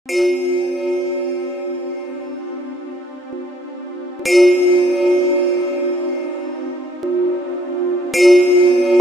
ข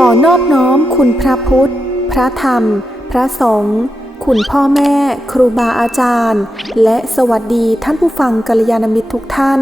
อนอบน้อมคุณพระพุทธ พระธรรม พระสงฆ์คุณพ่อแม่ ครูบาอาจารย์ และสวัสดีท่านผู้ฟังกัลยาณมิตรทุกท่าน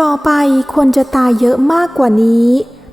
ต่อไปคนจะตายเยอะมากกว่านี้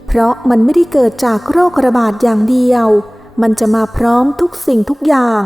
เพราะมันไม่ได้เกิดจากโรคระบาดอย่างเดียว มันจะมาพร้อมทุกสิ่งทุกอย่าง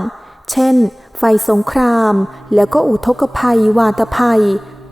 เช่น ไฟสงคราม แล้วก็อุทกภัยวาตภัย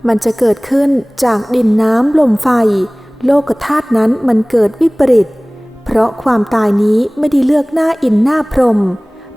มันจะเกิดขึ้นจากดินน้ำลมไฟ โลกธาตุนั้นมันเกิดวิปริต เพราะความตายนี้ไม่ได้เลือกหน้าอินหน้าพรม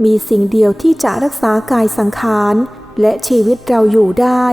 มีสิ่งเดียวที่จะรักษากายสังขาร และชีวิตเราอยู่ได้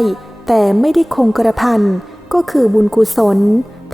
แต่ไม่ได้คงกระพันก็คือบุญกุศล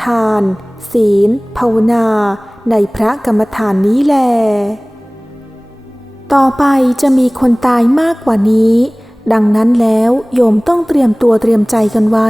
ทาน ศีล ภาวนา ในพระกรรมฐานนี้แล ต่อไปจะมีคนตายมากกว่านี้ ดังนั้นแล้วโยมต้องเตรียมตัวเตรียมใจกันไว้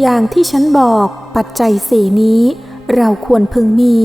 อย่างที่ฉันบอกปัจจัยสี่นี้ เราควรพึงมี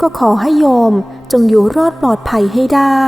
ก็ขอให้โยมจงอยู่รอดปลอดภัยให้ได้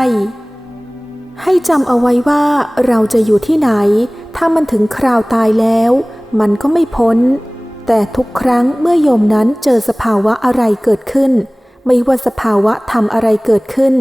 ให้จำเอาไว้ว่าเราจะอยู่ที่ไหน ถ้ามันถึงคราวตายแล้ว มันก็ไม่พ้น แต่ทุกครั้งเมื่อโยมนั้นเจอสภาวะอะไรเกิดขึ้น ไม่ว่าสภาวะทำอะไรเกิดขึ้น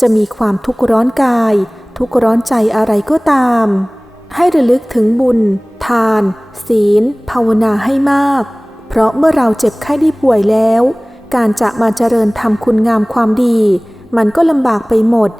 จะมีความทุกข์ร้อนกาย ทุกข์ร้อนใจอะไรก็ตาม ให้ระลึกถึงบุญ ทาน ศีล ภาวนาให้มาก เพราะเมื่อเราเจ็บไข้ได้ป่วยแล้ว การจะมาเจริญทำคุณงามความดี มันก็ลำบากไปหมด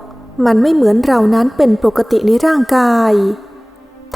มันไม่เหมือนเรานั้นเป็นปกติในร่างกาย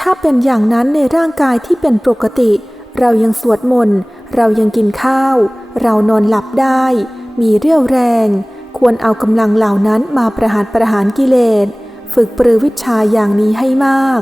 ถ้าเป็นอย่างนั้นในร่างกายที่เป็นปกติ เรายังสวดมนต์ เรายังกินข้าว เรานอนหลับได้ มีเรี่ยวแรง ควรเอากำลังเหล่านั้นมาประหารประหารกิเลส ฝึกปรือวิชาอย่างนี้ให้มาก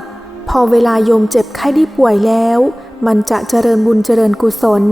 พอเวลาโยมเจ็บไข้ได้ป่วยแล้ว มันจะเจริญบุญเจริญกุศล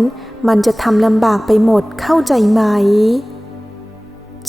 มันจะทำลำบากไปหมดเข้าใจไหม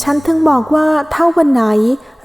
ฉันถึงบอกว่าถ้าวันไหน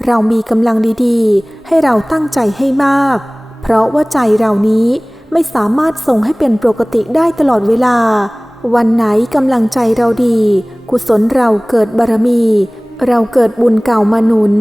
เรามีกำลังดีๆ ให้เราตั้งใจให้มาก เพราะว่าใจเรานี้ไม่สามารถส่งให้เป็นปกติได้ตลอดเวลา วันไหนกำลังใจเราดี กุศลเราเกิดบารมี เราเกิดบุญเก่ามาหนุน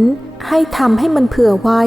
ให้ทำให้มันเผื่อไว้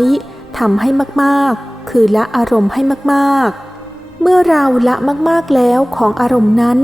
ทำให้มากๆ คือละอารมณ์ให้มากๆ เมื่อเราละมากๆแล้วของอารมณ์นั้น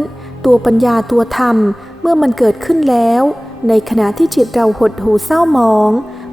ตัวปัญญาตัวธรรมเมื่อมันเกิดขึ้นแล้ว ในขณะที่จิตเราหดหูเศร้าหมอง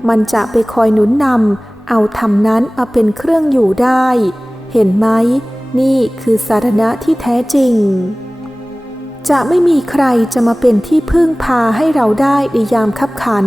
มันจะไปคอยหนุนนำเอาธรรมนั้นมาเป็นเครื่องอยู่ได้ เห็นไหม นี่คือสารณะที่แท้จริง จะไม่มีใครจะมาเป็นที่พึ่งพาให้เราได้ในยามคับขัน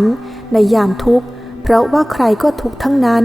ในยามทุกข์ เพราะว่าใครก็ทุกข์ทั้งนั้น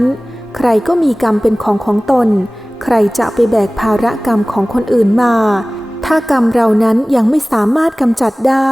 ใครก็มีกรรมเป็นของของตน ใครจะไปแบกภาระกรรมของคนอื่นมา ถ้ากรรมเรานั้นยังไม่สามารถกำจัดได้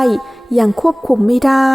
ยังควบคุมไม่ได้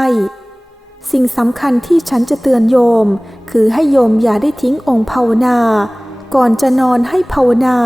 สิ่งสำคัญที่ฉันจะเตือนโยม คือให้โยมอย่าได้ทิ้งองค์ภาวนา ก่อนจะนอนให้ภาวนา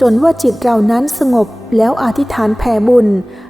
จนว่าจิตเรานั้นสงบแล้วอธิษฐานแผ่บุญ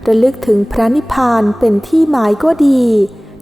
ระลึกถึงพระนิพพานเป็นที่หมายก็ดี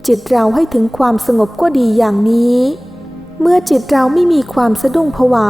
จิตเราให้ถึงความสงบก็ดีอย่างนี้ เมื่อจิตเราไม่มีความสะดุ้งผวา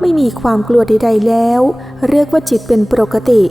ไม่มีความกลัวใดๆแล้ว เรียกว่าจิตเป็นปกติ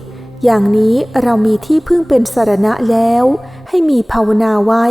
อย่างนี้เรามีที่พึ่งเป็นสารณะแล้ว ให้มีภาวนาไว้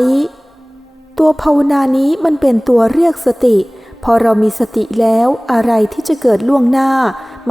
ตัวภาวนานี้มันเป็นตัวเรียกสติ พอเรามีสติแล้วอะไรที่จะเกิดล่วงหน้า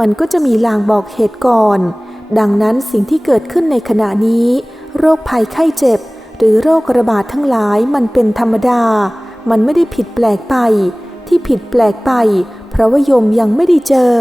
มันก็จะมีลางบอกเหตุก่อน ดังนั้นสิ่งที่เกิดขึ้นในขณะนี้ โรคภัยไข้เจ็บ หรือโรคระบาดทั้งหลายมันเป็นธรรมดา มันไม่ได้ผิดแปลกไป ที่ผิดแปลกไป เพราะว่าโยมยังไม่ได้เจอ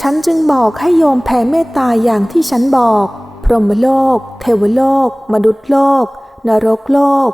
ฉันจึงบอกให้โยมแผ่เมตตาอย่างที่ฉันบอก พรหมโลก เทวโลก มนุษย์โลก นรกโลก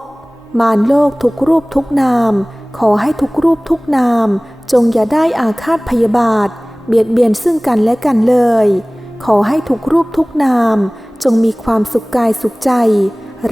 มารโลกทุกรูปทุกนาม ขอให้ทุกรูปทุกนาม จงอย่าได้อาฆาตพยาบาท เบียดเบียนซึ่งกันและกันเลย ขอให้ทุกรูปทุกนามจงมีความสุขกายสุขใจ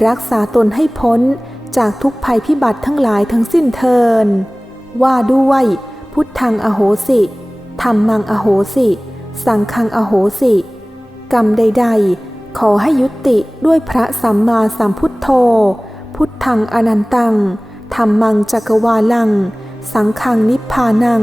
รักษาตนให้พ้นจากทุกภัยพิบัติทั้งหลายทั้งสิ้นเทิน ว่าด้วย พุทธังอโหสิธรรมังอโหสิ สังฆังอโหสิ กรรมใด ๆ ขอให้ยุติด้วยพระสัมมาสัมพุทโธ พุทธังอนันตังธรรมังจักรวาลัง สังฆังนิพพานัง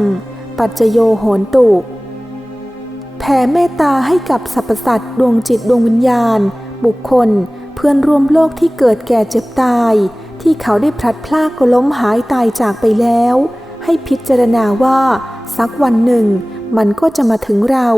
ปัจจโยโหนตุ แผ่เมตตาให้กับสรรพสัตว์ดวงจิตดวงวิญญาณ บุคคล เพื่อนร่วมโลกที่เกิดแก่เจ็บตาย ที่เขาได้พลัดพรากก็ล้มหายตายจากไปแล้ว ให้พิจารณาว่าสักวันหนึ่ง มันก็จะมาถึงเรา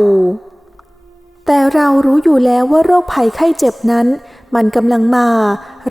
แต่เรารู้อยู่แล้วว่าโรคภัยไข้เจ็บนั้น มันกำลังมา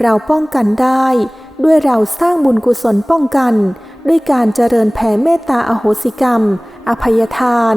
เราป้องกันได้ ด้วยเราสร้างบุญกุศลป้องกัน ด้วยการเจริญแผ่เมตตาอโหสิกรรม อภัยทาน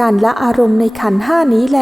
การละอารมณ์ในขันห้านี้แล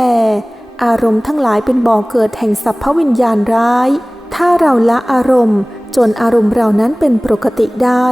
อารมณ์ทั้งหลายเป็นบ่อเกิดแห่งสัพพวิญญาณร้าย ถ้าเราละอารมณ์ จนอารมณ์เรานั้นเป็นปกติได้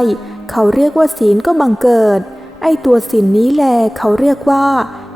เขาเรียกว่าศีลก็บังเกิด ไอตัวศีลนี้แลเขาเรียกว่า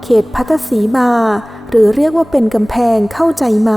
เขตพัทสีมา หรือเรียกว่าเป็นกำแพงเข้าใจไหม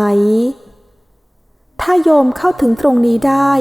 ถ้าโยมเข้าถึงตรงนี้ได้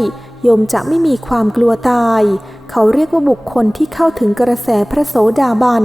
โยมจะไม่มีความกลัวตาย เขาเรียกว่าบุคคลที่เข้าถึงกระแสพระโสดาบัน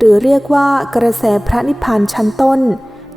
หรือเรียกว่ากระแสพระนิพพานชั้นต้น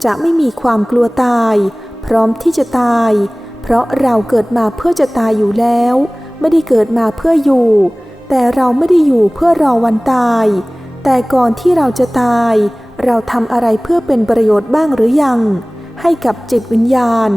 จะไม่มีความกลัวตาย พร้อมที่จะตาย เพราะเราเกิดมาเพื่อจะตายอยู่แล้ว ไม่ได้เกิดมาเพื่ออยู่ แต่เราไม่ได้อยู่เพื่อรอวันตาย แต่ก่อนที่เราจะตาย เราทำอะไรเพื่อเป็นประโยชน์บ้างหรือยัง ให้กับจิตวิญญาณ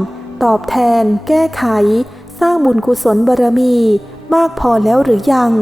ตอบแทน แก้ไข สร้างบุญกุศลบารมี มากพอแล้วหรือยัง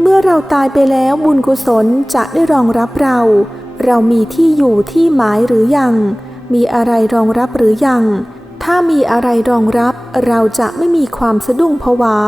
เมื่อเราตายไปแล้วบุญกุศลจะได้รองรับเรา เรามีที่อยู่ที่หมายหรือยัง มีอะไรรองรับหรือยัง ถ้ามีอะไรรองรับเราจะไม่มีความสะดุ้งผวา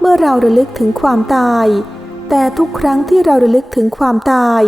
เมื่อเราระลึกถึงความตาย แต่ทุกครั้งที่เราระลึกถึงความตาย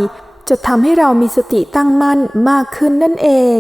จะทำให้เรามีสติตั้งมั่นมากขึ้นนั่นเอง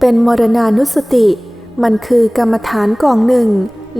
เป็นมรณานุสติ มันคือกรรมฐานกองหนึ่ง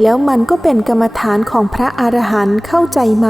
แล้วมันก็เป็นกรรมฐานของพระอรหันต์เข้าใจไหม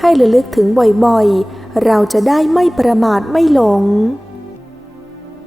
ให้ระลึกถึงบ่อยๆ เราจะได้ไม่ประมาทไม่หลง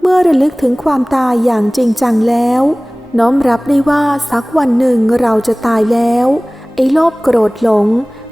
เมื่อระลึกถึงความตายอย่างจริงจังแล้ว น้อมรับได้ว่าสักวันหนึ่งเราจะตายแล้ว ไอ้โลภโกรธหลง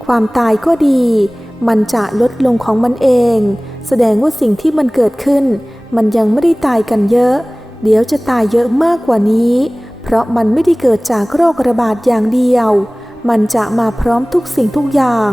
ความตายก็ดี มันจะลดลงของมันเอง แสดงว่าสิ่งที่มันเกิดขึ้น มันยังไม่ได้ตายกันเยอะ เดี๋ยวจะตายเยอะมากกว่านี้ เพราะมันไม่ได้เกิดจากโรคระบาดอย่างเดียวมันจะมาพร้อมทุกสิ่งทุกอย่าง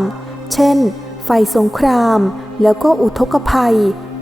ช่น ไฟสงคราม แล้วก็อุทกภัย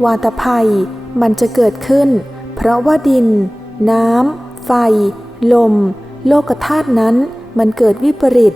วาตภัย มันจะเกิดขึ้น เพราะว่าดิน น้ำ ไฟ ลม โลกธาตุนั้นมันเกิดวิปริต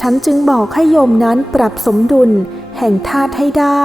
ฉันจึงบอกให้โยมนั้นปรับสมดุล แห่งธาตุให้ได้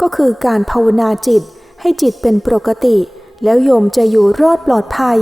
ก็คือการภาวนาจิต ให้จิตเป็นปกติ แล้วโยมจะอยู่รอดปลอดภัย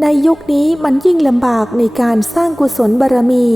ในยุคนี้มันยิ่งลำบากในการสร้างกุศลบารมี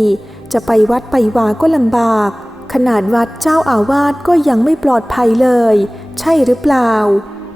จะไปวัดไปวาก็ลำบาก ขนาดวัดเจ้าอาวาสก็ยังไม่ปลอดภัยเลย ใช่หรือเปล่า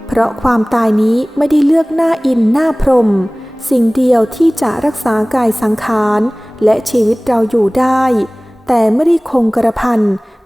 เพราะความตายนี้ไม่ได้เลือกหน้าอินหน้าพรม สิ่งเดียวที่จะรักษากายสังขาร และชีวิตเราอยู่ได้ แต่ไม่ได้คงกระพัน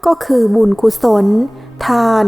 ก็คือบุญกุศล ทาน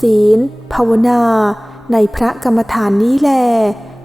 ศีล ภาวนา ในพระกรรมฐานนี้แล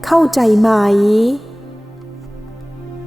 เข้าใจไหม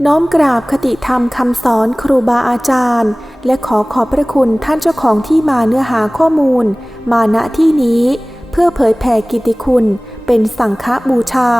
น้อมกราบคติธรรมคำสอนครูบาอาจารย์ และขอขอบพระคุณท่านเจ้าของที่มาเนื้อหาข้อมูล มาณที่นี้ เพื่อเผยแผ่กิติคุณ เป็นสังฆบูชา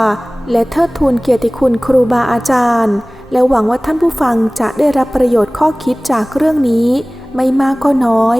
และเทิดทูนเกียรติคุณครูบาอาจารย์ และหวังว่าท่านผู้ฟังจะได้รับประโยชน์ข้อคิดจากเรื่องนี้ ไม่มากก็น้อย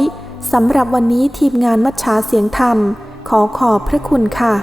สำหรับวันนี้ทีมงานมัชชาเสียงธรรม ขอขอบพระคุณค่ะ